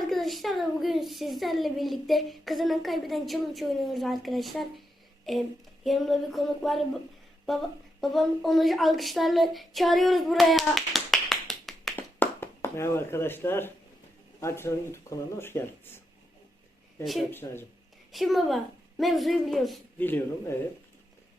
arkadaşlar bugün sizlerle birlikte kazanan kaybeden challenge oynuyoruz arkadaşlar. Ee, yanımda bir konuk var. Ba- Baba, babam onu alkışlarla çağırıyoruz buraya. Merhaba arkadaşlar. Akşam'ın YouTube kanalına hoş geldiniz. Evet Şimdi- Akşam'cığım. Şimdi baba mevzuyu biliyorsun. Biliyorum evet.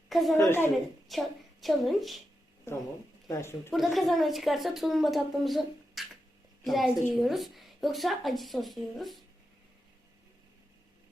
Kazanan kaybeden cha- challenge. Tamam. Ben şimdi Burada kazanan çıkarsa tulumba tatlımızı güzelce seç yiyoruz. Yoksa acı sos yiyoruz.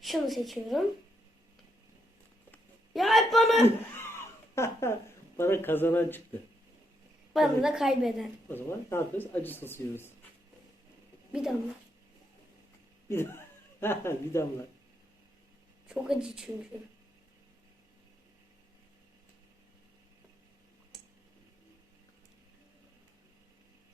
Şunu seçiyorum. Ya hep bana. bana kazanan çıktı. Bana da kaybeden. O zaman ne yapıyoruz? Acı sos yiyoruz. Bir damla. Bir, bir damla. Çok acı çünkü.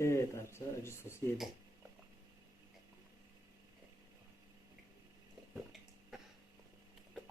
Evet arkadaşlar acı sosu yedim.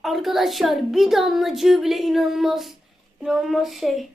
Arkadaşlar bir damlacığı bile inanılmaz inanılmaz şey.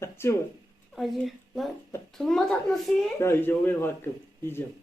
Acı mı? Acı. Lan tulumba tatlısı ye. Ya yiyeceğim o benim hakkım. Yiyeceğim.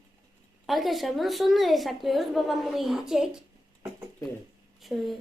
Arkadaşlar bunu son nereye saklıyoruz? Babam bunu yiyecek. Evet. Şöyle.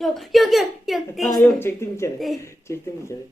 Yok yok yok yok Ha yok çektim bir kere. Çektim bir kere.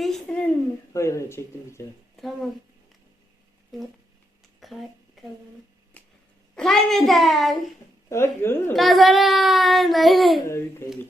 Değiştirin mi? Hayır hayır çektim bir kere. Tamam. Kay kazanan. Kaybeden. Bak gördün mü? Kazanan. Aynen. Abi kaybettik.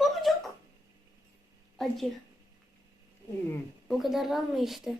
Baba çok acı. Hmm. O kadar alma işte.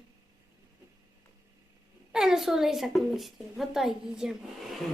Ben de sonrayı saklamak istiyorum. Hatta yiyeceğim.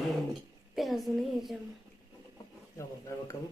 Birazını yiyeceğim. Tamam ver bakalım.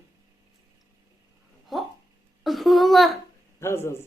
Allah. Az az.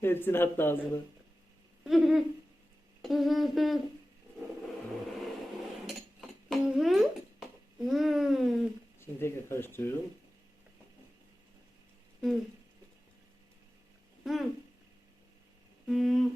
Hepsini attı ağzına. Şimdi tekrar karıştırıyorum. Hmm. Hmm. Hmm.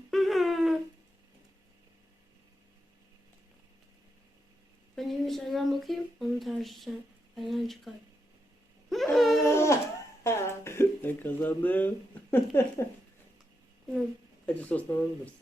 Ben senden bakayım. Onun tersi sen. Benden çıkar. ben kazandım. Hmm. Acı sostan alır mısın?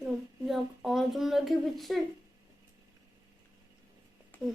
Yok, yok. Ağzımdaki bitsin. Hı.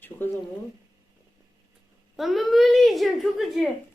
Çok az ama. Ben, ben böyle yiyeceğim. Çok acı.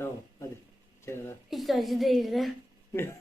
Tamam hadi. Kenara. Hiç acı değil de.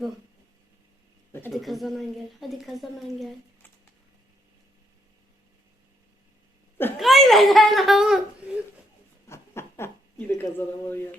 Bu. Aç Hadi bakalım. kazanan gel. Hadi kazanan gel. Kaybeden ama. Yine kazanamadı ya.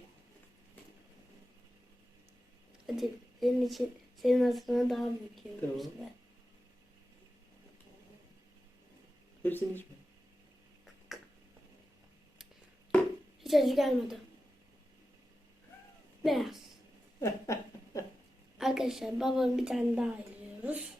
Hadi senin için senin aslında daha büyük yiyorum Tamam. Hepsini içme. Hiç acı gelmedi. Beyaz. Arkadaşlar babam bir tane daha ayırıyoruz.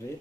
Evet.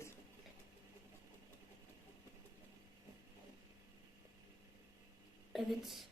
Evet.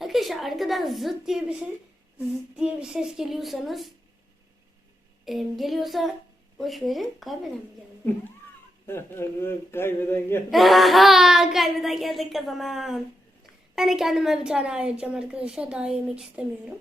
Arkadaşlar arkadan zıt diye bir ses, zıt diye bir ses geliyorsanız em, geliyorsa boş verin. Kaybeden mi geldi? Kaybeden gel. Kaybeden geldi kazanan. Ben de kendime bir tane ayıracağım arkadaşlar. Daha yemek istemiyorum.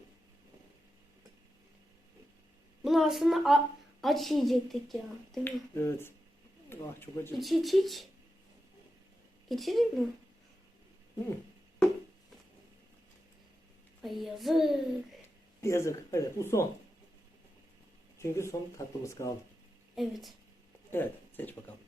Bunu aslında aç yiyecektik ya. Değil mi? Evet. Ah çok acı. İç iç iç. İçirir mi? Hı. Ay yazık. Yazık. Hadi bu son. Çünkü son tatlımız kaldı. Evet. Evet seç bakalım.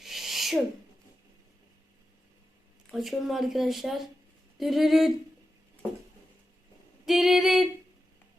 Şu. Açıyorum arkadaşlar. Dürürüt. Dürürüt.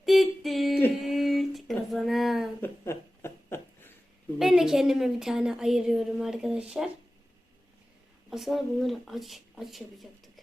Dit. Kazanan. Ben de kendime bir tane ayırıyorum arkadaşlar. Aslında bunları aç aç yapacaktık.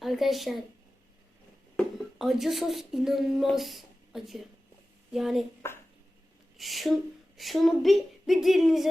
Arkadaşlar acı sos inanılmaz acı. Yani şun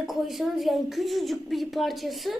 koysanız yani küçücük bir parçası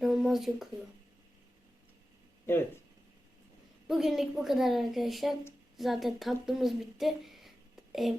inanılmaz yakıyor. Evet. Bugünlük bu kadar arkadaşlar. Zaten tatlımız bitti. Ee,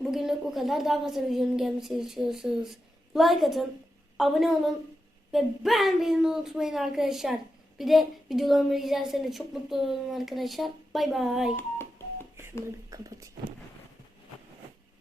bugünlük bu kadar. Daha fazla videonun gelmesini istiyorsanız like atın, abone olun ve beğenmeyi unutmayın arkadaşlar. Bir de videolarımı izlerseniz çok mutlu olurum arkadaşlar. Bay bay. Şunu bir kapatayım.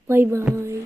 Bay bay.